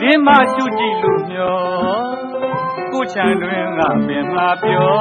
ပင်းမရှုကြည့်လို့မျောကိုချံတွင်ကပင်မှာပြော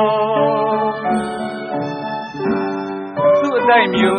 သူ့အတိုက်မြုံ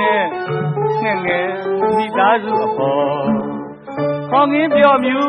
နဲ့ငှက်ငယ်မိသားစုအပေါ်ခေါင်းငင်းပြောမြူ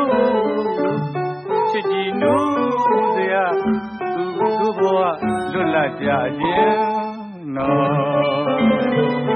ချစ်ကြည်နူးစရာသူသူ့ဘဝလွတ်လပ်ကြခြင်းနော်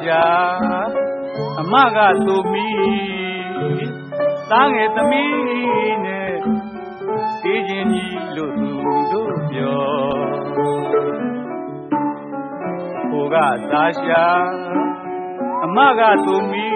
ရှာအမကသူမီသားငယ်သမီးနဲ့တေးချင်းကြီးလို့သူတို့ပြောကိုကစားရှာအမကသူမီ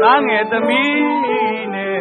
သားငယ်သမီးနဲ့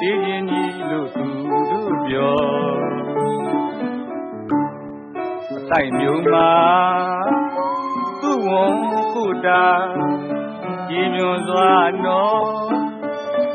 တေးချင်းကြီးလို့သူတို့ပြောအဆိုင်မျိုးမှာသူ့ ဝန်ခုတာကြည်ညွန်စွာနော်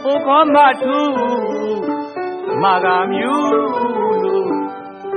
ဟိုခေါ်မထူမကမြူလို့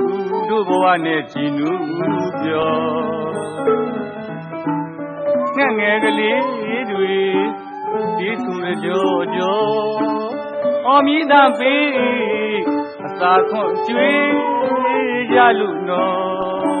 သူတို့ဘဝနဲ့ကြည်နူးပြောငှက်ငယ်ကလေးတွေဒီသူရကြောကြောအော်မြည်သာပေးအစာခွန်ကျွေးရလို့နော်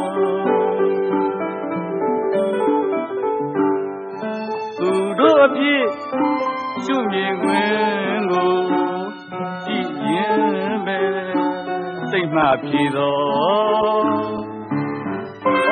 တို့အဖြစ်ရှုမြင်ခွင့်ကိုကြည်ရင်ပဲစိတ်မှပြေတော်ဩ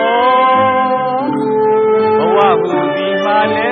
ဘဝဘူဒီမှာလဲ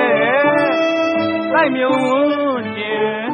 လိုက်မြုံခြင်း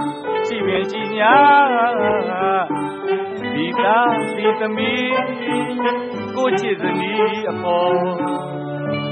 ရှိပင်ရှိညာဒီသားဒီသမီးကိုချစ်စနီးအပေါ်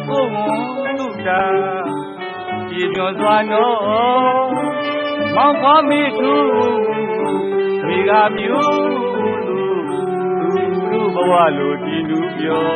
ကိုဝန်သူတာ ပြေညွန်စွာနော်မောင်ခေါ်မိသူမိကမြူလို့သူတို့ဘဝလိုတည်လူပြော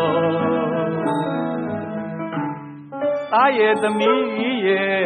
သားရဲ့သမီးရဲ့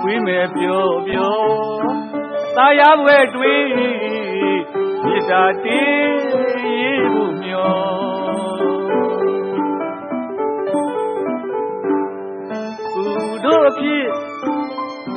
ခွေးမယ်ပြောပြောသားရဘွယ်တွေးမြေတာတေးဖို့ တို့အဖြစ်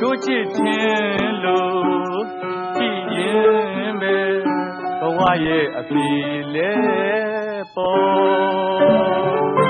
တို့ချစ်ခြင်းလို့ကြည်ရင်ပဲဘဝရဲ့အဖြစ်လဲပေါ်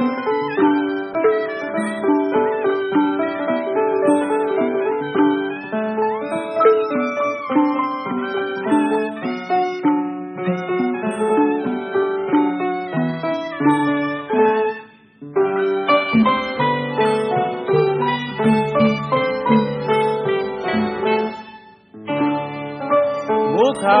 ခါ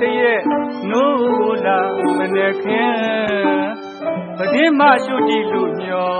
တရဲ့နိုးလာမနဲ့ခင်ပတိမရှို့ကြည့်လို့မျော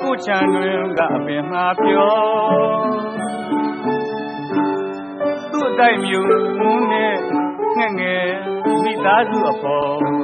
ကိုချံတွင်ကအပင်မှာပြောသူ့အတိုက်မြုံနဲ့ငှက်ငယ်မိသားစုအပေါ်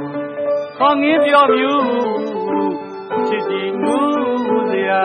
ခေါငင်းပြောမြူချစ်ကြည်နူးစရာ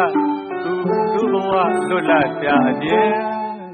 သူသူ့ဘဝလွတ်လပ်ကြခြင်း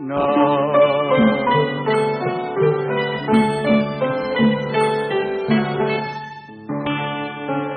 နော်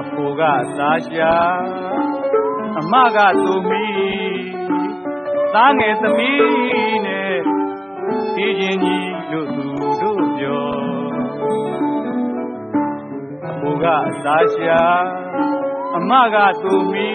အဖိုးကသားရှာအမကသူမီသားငယ်သမီးနဲ့ဒီချင်းကြီးလို့သူတို့ပြော အဖိုးကသားရှာအမကသူမီ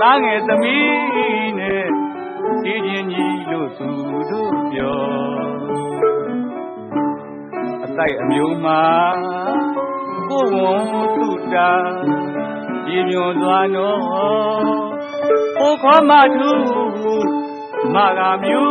သားငယ်သမီးနဲ့ဒီချင်းကြီးလို့သူတို့ပြောအတိုက်အမျိုးမှာကိုဝန်သူတာပြေညွန်စွာနော်ဟိုခေါ်မထူမကမြူ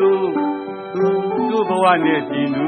လို့ဝနဲ့ဒီနူ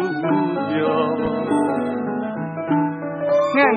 ပြော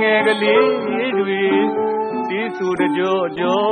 ငှက်ငယ်ကလေးတွေဒီဆိုတကြောကြော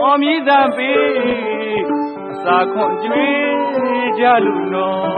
အော်မြည်သံပေးအစာခွန်ကျွေးကြလူနော်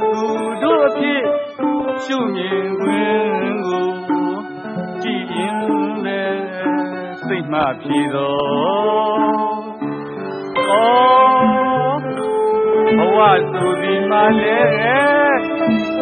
သူတို့အဖြစ်ရှုမြင်ခွင့်ကိုကြည်ရင်ပဲစိတ်မှဖြေတော်အော် ဘဝသူဒီမှာလဲ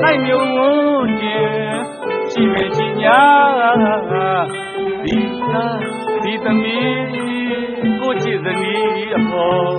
လိုက်မြုံဝန်းခြင်းရှိမရှိညာဒီသာဒီသမီးကိုချစ်သနီးအပေါ်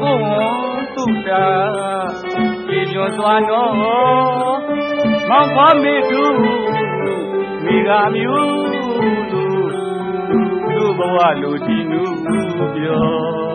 ကိုဝန်သူတာပြေညွန်စွာတော့မောင်ဖွားမေသူမိဂာမျိုးလူလူဘဝလူဒီနူပြော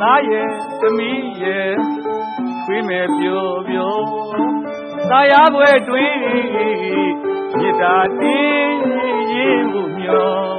သားရဲ့သမီးရဲ့ခွေးမဲ့ပြောပြောသာယာပွဲတွင်မေတ္တာတင်းရေးဖို့မျှော်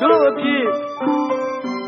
သူတို့အဖြစ်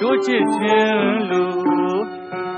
တို့ချစ်ခြင်းလူ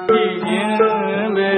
ကြည်ရင်ပဲ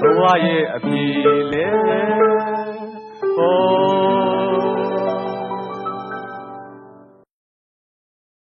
ဘဝရဲ့အပြေလဲဟော